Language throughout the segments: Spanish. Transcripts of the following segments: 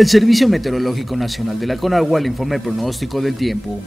El Servicio Meteorológico Nacional de la Conagua le informa el pronóstico del tiempo.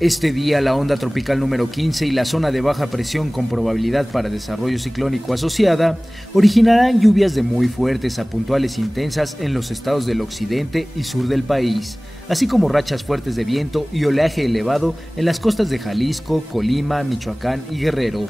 Este día la onda tropical número 15 y la zona de baja presión con probabilidad para desarrollo ciclónico asociada originarán lluvias de muy fuertes a puntuales intensas en los estados del occidente y sur del país, así como rachas fuertes de viento y oleaje elevado en las costas de Jalisco, Colima, Michoacán y Guerrero.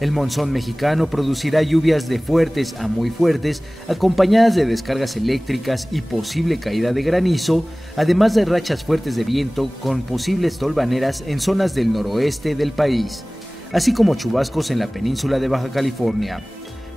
El monzón mexicano producirá lluvias de fuertes a muy fuertes, acompañadas de descargas eléctricas y posible caída de granizo, además de rachas fuertes de viento con posibles tolvaneras en zonas del noroeste del país, así como chubascos en la península de Baja California.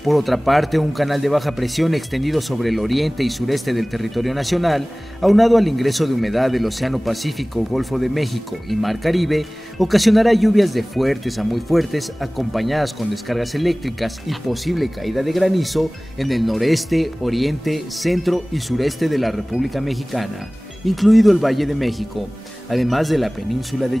Por otra parte, un canal de baja presión extendido sobre el oriente y sureste del territorio nacional, aunado al ingreso de humedad del Océano Pacífico, Golfo de México y Mar Caribe, ocasionará lluvias de fuertes a muy fuertes acompañadas con descargas eléctricas y posible caída de granizo en el noreste, oriente, centro y sureste de la República Mexicana, incluido el Valle de México, además de la península de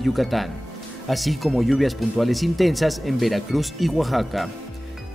Yucatán, así como lluvias puntuales intensas en Veracruz y Oaxaca.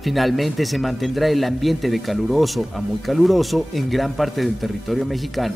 Finalmente se mantendrá el ambiente de caluroso a muy caluroso en gran parte del territorio mexicano,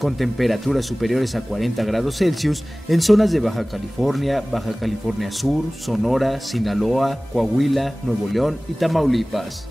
con temperaturas superiores a 40 grados Celsius en zonas de Baja California, Baja California Sur, Sonora, Sinaloa, Coahuila, Nuevo León y Tamaulipas.